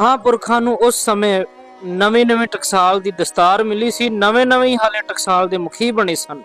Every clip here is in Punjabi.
ਮਹਾਂਪੁਰਖਾਂ ਨੂੰ ਉਸ ਸਮੇਂ ਨਵੇਂ ਨਵੇਂ ਟਕਸਾਲ ਦੀ ਦਸਤਾਰ ਮਿਲੀ ਸੀ। ਨਵੇਂ ਨਵੇਂ ਹਾਲੇ ਟਕਸਾਲ ਦੇ ਮੁਖੀ ਬਣੇ ਸਨ।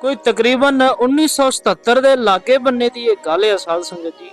ਕੋਈ ਤਕਰੀਬਨ 1977 ਦੇ ਲਾਗੇ ਬੰਨੇ ਦੀ ਇਹ ਗੱਲ ਹੈ ਸਾਧ ਸੰਗਤ ਜੀ।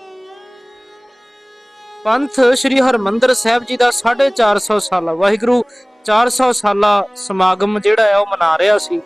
ਪੰਥ ਸ੍ਰੀ ਹਰਮੰਦਰ ਸਾਹਿਬ ਜੀ ਦਾ 450 ਸਾਲਾ, ਵਾਹਿਗੁਰੂ 400 ਸਾਲਾ ਸਮਾਗਮ ਜਿਹੜਾ ਹੈ ਉਹ ਮਨਾ ਰਿਹਾ ਸੀ।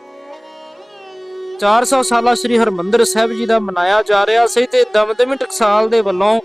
400 ਸਾਲਾ ਸ੍ਰੀ ਹਰਮੰਦਰ ਸਾਹਿਬ ਜੀ ਦਾ ਮਨਾਇਆ ਜਾ ਰਿਹਾ ਸੀ ਤੇ ਦਮਦਮੀ ਟਕਸਾਲ ਦੇ ਵੱਲੋਂ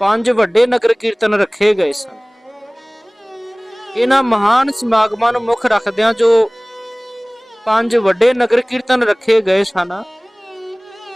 ਪੰਜ ਵੱਡੇ ਨਗਰ ਕੀਰਤਨ ਰੱਖੇ ਗਏ ਸਨ। ਇਹਨਾਂ ਮਹਾਨ ਸਮਾਗਮਾਂ ਨੂੰ ਮੁੱਖ ਰੱਖਦਿਆਂ ਜੋ ਪੰਜ ਵੱਡੇ ਨਗਰ ਕੀਰਤਨ ਰੱਖੇ ਗਏ ਸਨ,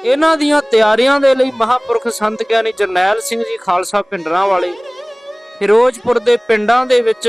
ਇਹਨਾਂ ਦੀਆਂ ਤਿਆਰੀਆਂ ਦੇ ਲਈ ਮਹਾਪੁਰਖ ਸੰਤ ਗਿਆਨੀ ਜਰਨੈਲ ਸਿੰਘ ਜੀ ਖਾਲਸਾ ਪਿੰਡਰਾਂ ਵਾਲੇ ਫਿਰੋਜ਼ਪੁਰ ਦੇ ਪਿੰਡਾਂ ਦੇ ਵਿੱਚ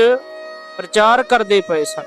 ਪ੍ਰਚਾਰ ਕਰਦੇ ਪਏ ਸਨ।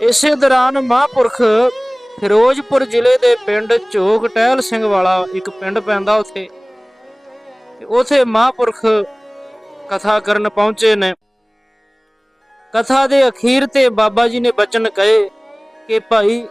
ਇਸੇ ਦੌਰਾਨ ਮਹਾਪੁਰਖ ਫਿਰੋਜ਼ਪੁਰ ਜ਼ਿਲ੍ਹੇ ਦੇ ਪਿੰਡ ਝੋਕ ਟਹਿਲ ਸਿੰਘ ਵਾਲਾ ਇੱਕ ਪਿੰਡ ਪੈਂਦਾ ਉੱਥੇ ਤੇ ਉਥੇ ਮਹਾਪੁਰਖ ਕਥਾ ਕਰਨ ਪਹੁੰਚੇ ਨੇ। ਕਥਾ ਦੇ ਅਖੀਰ ਤੇ ਬਾਬਾ ਜੀ ਨੇ ਬਚਨ ਕਹੇ ਕਿ ਭਾਈ,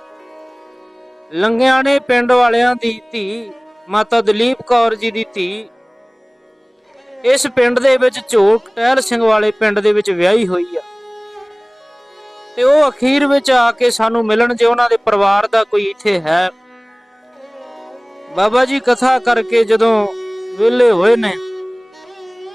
ਲੰਗਿਆਣੇ ਪਿੰਡ ਵਾਲਿਆਂ ਦੀ ਧੀ ਮਾਤਾ ਦਲੀਪ ਕੌਰ ਜੀ ਦੀ ਧੀ, ਇਸ ਪਿੰਡ ਦੇ ਵਿੱਚ ਝੋਕ ਟਹਿਲ ਸਿੰਘ ਵਾਲੇ ਪਿੰਡ ਦੇ ਵਿੱਚ ਵਿਆਹੀ ਹੋਈ ਆ। ਤੇ ਉਹ ਅਖੀਰ ਵਿੱਚ ਆ ਕੇ ਸਾਨੂੰ ਮਿਲਣ ਜੇ ਉਹਨਾਂ ਦੇ ਪਰਿਵਾਰ ਦਾ ਕੋਈ ਇੱਥੇ ਹੈ। ਬਾਬਾ ਜੀ ਕਥਾ ਕਰਕੇ ਜਦੋਂ ਵਿਹਲੇ ਹੋਏ ਨੇ।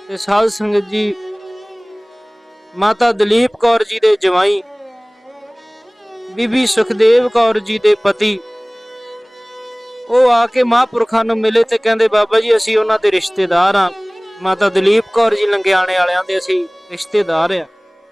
ਤੇ ਸਾਧ ਸੰਗਤ ਜੀ, ਮਾਤਾ ਦਲੀਪ ਕੌਰ ਜੀ ਦੇ ਜਵਾਈ, ਬੀਬੀ ਸੁਖਦੇਵ ਕੌਰ ਜੀ ਦੇ ਪਤੀ, ਉਹ ਆ ਕੇ ਮਹਾਂਪੁਰਖਾਂ ਨੂੰ ਮਿਲੇ ਤੇ ਕਹਿੰਦੇ, ਬਾਬਾ ਜੀ, ਅਸੀਂ ਉਹਨਾਂ ਦੇ ਰਿਸ਼ਤੇਦਾਰ ਆ। ਮਾਤਾ ਦਲੀਪ ਕੌਰ ਜੀ ਲੰਗਿਆਣੇ ਵਾਲਿਆਂ ਦੇ ਅਸੀਂ ਰਿਸ਼ਤੇਦਾਰ ਆ।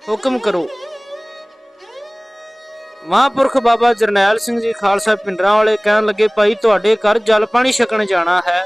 ਹੁਕਮ ਕਰੋ। ਮਹਾਂਪੁਰਖ ਬਾਬਾ ਜਰਨੈਲ ਸਿੰਘ ਜੀ, ਖਾਲਸਾ ਪਿੰਡਰਾਂ ਵਾਲੇ ਕਹਿਣ ਲੱਗੇ, ਭਾਈ, ਤੁਹਾਡੇ ਘਰ ਜਲ ਪਾਣੀ ਛਕਣ ਜਾਣਾ ਹੈ।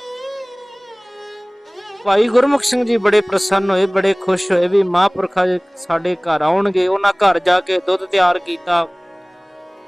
ਭਾਈ ਗੁਰਮੁਖ ਸਿੰਘ ਜੀ ਬੜੇ ਪ੍ਰਸੰਨ ਹੋਏ, ਬੜੇ ਖੁਸ਼ ਹੋਏ ਵੀ ਮਹਾਂਪੁਰਖਾ ਸਾਡੇ ਘਰ ਆਉਣਗੇ। ਉਹਨਾਂ ਘਰ ਜਾ ਕੇ ਦੁੱਧ ਤਿਆਰ ਕੀਤਾ।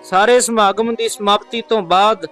ਸਾਰੇ ਸਮਾਗਮ ਦੀ ਸਮਾਪਤੀ ਤੋਂ ਬਾਅਦ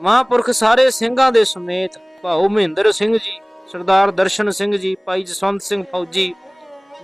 ਮਹਾਂਪੁਰਖ ਸਾਰੇ ਸਿੰਘਾਂ ਦੇ ਸਮੇਤ ਭਾਉ ਮਹਿੰਦਰ ਸਿੰਘ ਜੀ, ਸਰਦਾਰ ਦਰਸ਼ਨ ਸਿੰਘ ਜੀ, ਭਾਈ ਜਸਵੰਤ ਸਿੰਘ ਫੌਜੀ,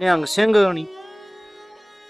ਨਿਹੰਗ ਸਿੰਘ ਹੋਣੀ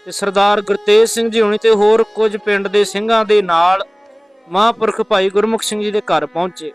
ਤੇ ਸਰਦਾਰ ਗੁਰਤੇਜ ਸਿੰਘ ਜੀ ਹੋਣੀ ਤੇ ਹੋਰ ਕੁਝ ਪਿੰਡ ਦੇ ਸਿੰਘਾਂ ਦੇ ਨਾਲ ਮਹਾਂਪੁਰਖ ਭਾਈ ਗੁਰਮੁਖ ਸਿੰਘ ਜੀ ਦੇ ਘਰ ਪਹੁੰਚੇ।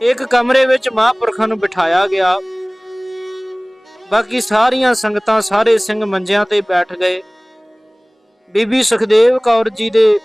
ਇੱਕ ਕਮਰੇ ਵਿੱਚ ਮਹਾਂਪੁਰਖਾਂ ਨੂੰ ਬਿਠਾਇਆ ਗਿਆ। ਬਾਕੀ ਸਾਰੀਆਂ ਸੰਗਤਾਂ ਸਾਰੇ ਸਿੰਘ ਮੰਜਿਆਂ ਤੇ ਬੈਠ ਗਏ। ਬੀਬੀ ਸੁਖਦੇਵ ਕੌਰ ਜੀ ਦੇ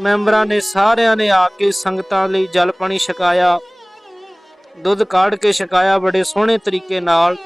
ਮੈਂਬਰਾਂ ਨੇ ਸਾਰਿਆਂ ਨੇ ਆ ਕੇ ਸੰਗਤਾਂ ਲਈ ਜਲ ਪਾਣੀ ਛਕਾਇਆ। ਦੁੱਧ ਕਾੜ ਕੇ ਛਕਾਇਆ ਬੜੇ ਸੋਹਣੇ ਤਰੀਕੇ ਨਾਲ।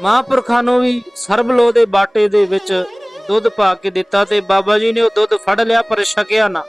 ਮਹਾਂਪੁਰਖਾਂ ਨੂੰ ਵੀ ਸਰਬਲੋ ਦੇ ਬਾਟੇ ਦੇ ਵਿੱਚ ਦੁੱਧ ਪਾ ਕੇ ਦਿੱਤਾ ਤੇ ਬਾਬਾ ਜੀ ਨੇ ਉਹ ਦੁੱਧ ਫੜ ਲਿਆ ਪਰ ਛਕਿਆ ਨਾ।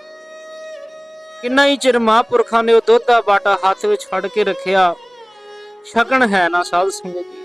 ਕਿੰਨਾ ਹੀ ਚਿਰ ਮਹਾਂਪੁਰਖਾਂ ਨੇ ਉਹ ਦੁੱਧ ਦਾ ਬਾਟਾ ਹੱਥ ਵਿੱਚ ਫੜ ਕੇ ਰੱਖਿਆ, ਛਕਣ ਹੈ ਨਾ ਸਾਧ ਸੰਗਤ ਜੀ।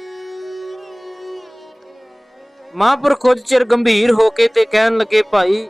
ਮਹਾਂਪੁਰਖ ਕੁਝ ਚਿਰ ਗੰਭੀਰ ਹੋ ਕੇ ਤੇ ਕਹਿਣ ਲੱਗੇ, ਭਾਈ,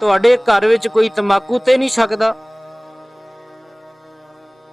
ਤੁਹਾਡੇ ਘਰ ਵਿੱਚ ਕੋਈ ਤਮਾਕੂ ਤੇ ਨਹੀਂ ਛਕਦਾ।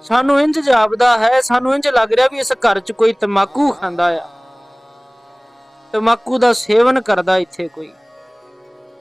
ਸਾਨੂੰ ਇੰਜ ਜਾਪਦਾ ਹੈ, ਸਾਨੂੰ ਇੰਜ ਲੱਗ ਰਿਹਾ ਵੀ ਇਸ ਘਰ 'ਚ ਕੋਈ ਤਮਾਕੂ ਖਾਂਦਾ ਆ। ਤਮਾਕੂ ਦਾ ਸੇਵਨ ਕਰਦਾ ਇੱਥੇ ਕੋਈ।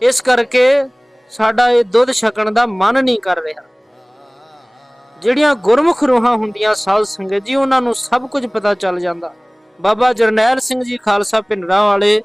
ਇਸ ਕਰਕੇ ਸਾਡਾ ਇਹ ਦੁੱਧ ਛਕਣ ਦਾ ਮਨ ਨਹੀਂ ਕਰ ਰਿਹਾ। ਜਿਹੜੀਆਂ ਗੁਰਮੁਖ ਰੂਹਾਂ ਹੁੰਦੀਆਂ ਸਾਧ ਸੰਗਤ ਜੀ, ਉਹਨਾਂ ਨੂੰ ਸਭ ਕੁਝ ਪਤਾ ਚੱਲ ਜਾਂਦਾ। ਬਾਬਾ ਜਰਨੈਲ ਸਿੰਘ ਜੀ ਖਾਲਸਾ ਪਿੰਡਰਾਂ ਵਾਲੇ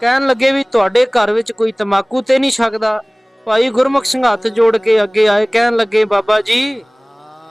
ਕਹਿਣ ਲੱਗੇ ਵੀ ਤੁਹਾਡੇ ਘਰ ਵਿੱਚ ਕੋਈ ਤਮਾਕੂ ਤੇ ਨਹੀਂ ਛਕਦਾ। ਭਾਈ ਗੁਰਮੁਖ ਸਿੰਘ ਹੱਥ ਜੋੜ ਕੇ ਅੱਗੇ ਆਏ, ਕਹਿਣ ਲੱਗੇ, ਬਾਬਾ ਜੀ,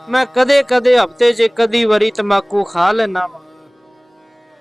ਮੈਂ ਕਦੇ ਕਦੇ ਹਫ਼ਤੇ 'ਚ ਕਦੀ ਵਾਰੀ ਤਮਾਕੂ ਖਾ ਲੈਣਾ ਵਾ।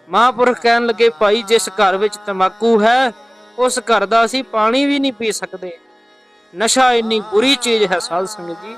ਮਹਾਂਪੁਰਖ ਕਹਿਣ ਲੱਗੇ, ਭਾਈ ਜਿਸ ਘਰ ਵਿੱਚ ਤਮਾਕੂ ਹੈ ਉਸ ਘਰ ਦਾ ਅਸੀਂ ਪਾਣੀ ਵੀ ਨਹੀਂ ਪੀ ਸਕਦੇ। ਨਸ਼ਾ ਇੰਨੀ ਬੁਰੀ ਚੀਜ਼ ਹੈ ਸਾਧ ਸੰਗਤ ਜੀ।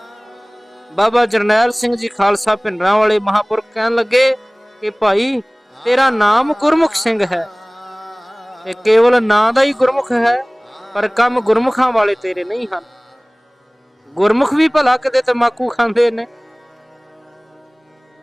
ਬਾਬਾ ਜਰਨੈਲ ਸਿੰਘ ਜੀ ਖਾਲਸਾ ਪਿੰਡਰਾਂ ਵਾਲੇ ਮਹਾਂਪੁਰਖ ਕਹਿਣ ਲੱਗੇ ਕਿ ਭਾਈ, ਤੇਰਾ ਨਾਮ ਗੁਰਮੁਖ ਸਿੰਘ ਹੈ। ਇਹ ਕੇਵਲ ਨਾਂ ਦਾ ਹੀ ਗੁਰਮੁਖ ਹੈ, ਪਰ ਕੰਮ ਗੁਰਮੁਖਾਂ ਵਾਲੇ ਤੇਰੇ ਨਹੀਂ ਹਨ। ਗੁਰਮੁਖ ਵੀ ਭਲਾ ਕਦੇ ਤਮਾਕੂ ਖਾਂਦੇ ਨੇ।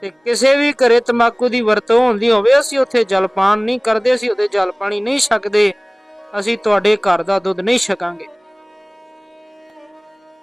ਤੇ ਕਿਸੇ ਵੀ ਘਰੇ ਤਮਾਕੂ ਦੀ ਵਰਤੋਂ ਹੁੰਦੀ ਹੋਵੇ, ਅਸੀਂ ਉੱਥੇ ਜਲਪਾਨ ਨਹੀਂ ਕਰਦੇ, ਅਸੀਂ ਉਹਦੇ ਜਲ ਪਾਣੀ ਨਹੀਂ ਛਕਦੇ। ਅਸੀਂ ਤੁਹਾਡੇ ਘਰ ਦਾ ਦੁੱਧ ਨਹੀਂ ਛਕਾਂਗੇ।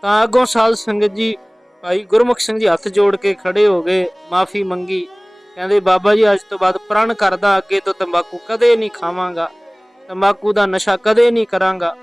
ਤਾਂ ਅੱਗੋਂ ਸਾਧ ਸੰਗਤ ਜੀ ਭਾਈ ਗੁਰਮੁਖ ਸਿੰਘ ਜੀ ਹੱਥ ਜੋੜ ਕੇ ਖੜੇ ਹੋ ਗਏ, ਮਾਫੀ ਮੰਗੀ। ਕਹਿੰਦੇ, ਬਾਬਾ ਜੀ, ਅੱਜ ਤੋਂ ਬਾਅਦ ਪ੍ਰਣ ਕਰਦਾ ਅੱਗੇ ਤੋਂ ਤੰਬਾਕੂ ਕਦੇ ਨਹੀਂ ਖਾਵਾਂਗਾ। ਤੰਬਾਕੂ ਦਾ ਨਸ਼ਾ ਕਦੇ ਨਹੀਂ ਕਰਾਂਗਾ।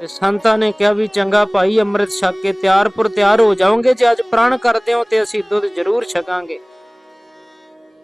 ਤੇ ਸੰਤਾਂ ਨੇ ਕਿਹਾ ਵੀ, ਚੰਗਾ ਭਾਈ, ਅੰਮ੍ਰਿਤ ਛਕ ਕੇ ਤਿਆਰਪੁਰ ਤਿਆਰ ਹੋ ਜਾਓਗੇ ਜੇ ਅੱਜ ਪ੍ਰਣ ਕਰਦੇ ਹੋ ਤੇ ਅਸੀਂ ਦੁੱਧ ਜ਼ਰੂਰ ਛਕਾਂਗੇ।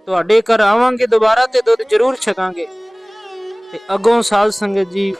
ਤੁਹਾਡੇ ਘਰ ਆਵਾਂਗੇ ਦੁਬਾਰਾ ਤੇ ਦੁੱਧ ਜ਼ਰੂਰ ਛਕਾਂਗੇ। ਤੇ ਅੱਗੋਂ ਸਾਧ ਸੰਗਤ ਜੀ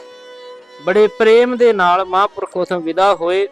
ਬੜੇ ਪ੍ਰੇਮ ਦੇ ਨਾਲ ਮਹਾਂਪੁਰਖ ਉਥੋਂ ਵਿਦਾ ਹੋਏ।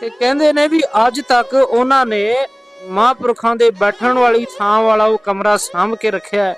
ਤੇ ਕਹਿੰਦੇ ਨੇ ਵੀ ਅੱਜ ਤੱਕ ਉਹਨਾਂ ਨੇ ਮਹਾਂਪੁਰਖਾਂ ਦੇ ਬੈਠਣ ਵਾਲੀ ਥਾਂ ਵਾਲਾ ਉਹ ਕਮਰਾ ਸਾਂਭ ਕੇ ਰੱਖਿਆ ਹੈ।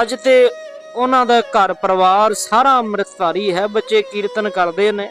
ਅੱਜ ਤੇ ਉਹਨਾਂ ਦਾ ਘਰ ਪਰਿਵਾਰ ਸਾਰਾ ਅੰਮ੍ਰਿਤਧਾਰੀ ਹੈ, ਬੱਚੇ ਕੀਰਤਨ ਕਰਦੇ ਨੇ।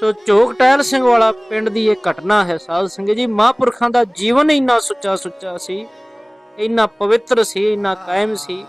ਸੋ ਚੋਕ ਟਹਿਲ ਸਿੰਘ ਵਾਲਾ ਪਿੰਡ ਦੀ ਇਹ ਘਟਨਾ ਹੈ ਸਾਧ ਸੰਗਤ ਜੀ। ਮਹਾਂਪੁਰਖਾਂ ਦਾ ਜੀਵਨ ਇੰਨਾ ਸੁੱਚਾ ਸੁੱਚਾ ਸੀ ਇੰਨਾ ਪਵਿੱਤਰ ਸੀ, ਇੰਨਾ ਕਾਇਮ ਸੀ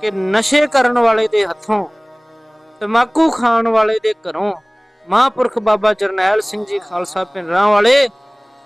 ਕਿ ਨਸ਼ੇ ਕਰਨ ਵਾਲੇ ਦੇ ਹੱਥੋਂ, ਤਮਾਕੂ ਖਾਣ ਵਾਲੇ ਦੇ ਘਰੋਂ ਮਹਾਂਪੁਰਖ ਬਾਬਾ ਜਰਨੈਲ ਸਿੰਘ ਜੀ ਖਾਲਸਾ ਪਿੰਡਰਾਂ ਵਾਲੇ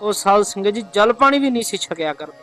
ਉਹ ਸਾਧ ਸੰਗਤ ਜੀ ਜਲ ਪਾਣੀ ਵੀ ਨਹੀਂ ਸੀ ਛਕਿਆ ਕਰਦੇ।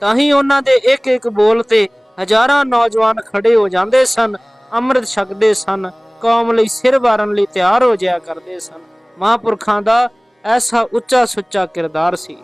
ਤਾਂ ਹੀ ਉਹਨਾਂ ਦੇ ਇੱਕ ਇੱਕ ਬੋਲ ਤੇ ਹਜ਼ਾਰਾਂ ਨੌਜਵਾਨ ਖੜੇ ਹੋ ਜਾਂਦੇ ਸਨ, ਅੰਮ੍ਰਿਤ ਛਕਦੇ ਸਨ, ਕੌਮ ਲਈ ਸਿਰ ਵਾਰਨ ਲਈ ਤਿਆਰ ਹੋ ਜਾਇਆ ਕਰਦੇ ਸਨ। ਮਹਾਂਪੁਰਖਾਂ ਦਾ ਐਸਾ ਉੱਚਾ ਸੁੱਚਾ ਕਿਰਦਾਰ ਸੀ।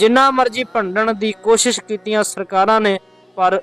ਜਿੰਨਾ ਮਰਜ਼ੀ ਭੰਡਣ ਦੀ ਕੋਸ਼ਿਸ਼ ਕੀਤੀਆਂ ਸਰਕਾਰਾਂ ਨੇ, ਪਰ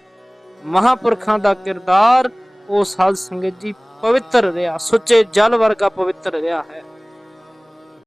ਮਹਾਂਪੁਰਖਾਂ ਦਾ ਕਿਰਦਾਰ ਉਹ ਸਾਧ ਸੰਗਤ ਜੀ ਪਵਿੱਤਰ ਰਿਹਾ, ਸੁੱਚੇ ਜਲ ਵਰਗਾ ਪਵਿੱਤਰ ਰਿਹਾ ਹੈ।